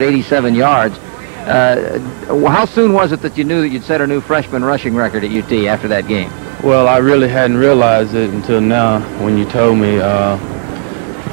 87 yards. Uh, how soon was it that you knew that you'd set a new freshman rushing record at UT after that game? Well, I really hadn't realized it until now when you told me. Uh,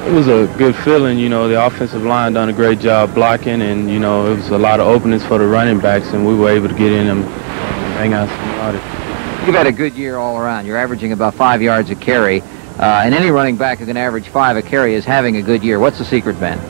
it was a good feeling, you know, the offensive line done a great job blocking and, you know, it was a lot of openings for the running backs and we were able to get in them and hang out somebody. You've had a good year all around. You're averaging about five yards a carry. Uh, and any running back who can average five a carry is having a good year. What's the secret, Ben?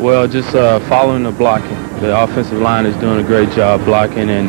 Well, just uh, following the blocking. The offensive line is doing a great job blocking, and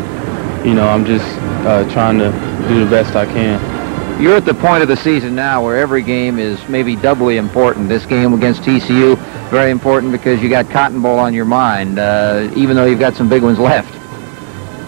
you know I'm just uh, trying to do the best I can. You're at the point of the season now where every game is maybe doubly important. This game against TCU, very important because you got Cotton Bowl on your mind, uh, even though you've got some big ones left.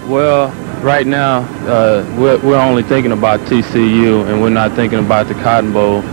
Well, right now uh, we're, we're only thinking about TCU, and we're not thinking about the Cotton Bowl.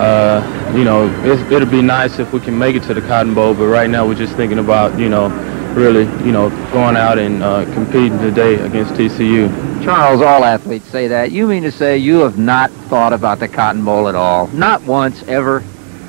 Uh, you know, it'll be nice if we can make it to the Cotton Bowl, but right now we're just thinking about, you know, really, you know, going out and uh, competing today against TCU. Charles, all athletes say that. You mean to say you have not thought about the Cotton Bowl at all? Not once, ever?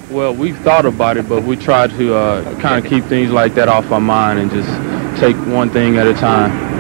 Well, we've thought about it, but we try to uh, kind of keep things like that off our mind and just take one thing at a time.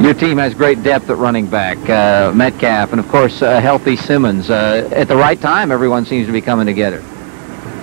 Your team has great depth at running back, uh, Metcalf, and of course, uh, healthy Simmons. Uh, at the right time, everyone seems to be coming together.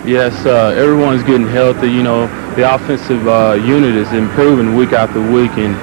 Yes, uh, everyone's getting healthy. You know, the offensive uh, unit is improving week after week, and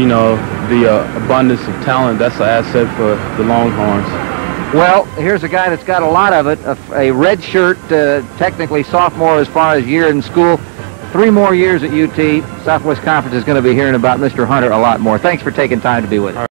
you know, the uh, abundance of talent, that's an asset for the Longhorns. Well, here's a guy that's got a lot of it, a, a red shirt, technically sophomore as far as year in school, three more years at UT. Southwest Conference is going to be hearing about Mr. Hunter a lot more. Thanks for taking time to be with us.